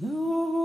No.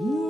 No.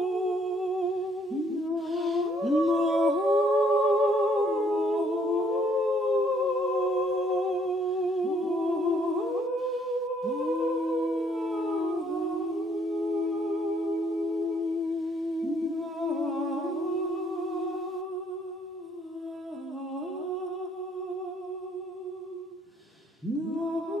Oh.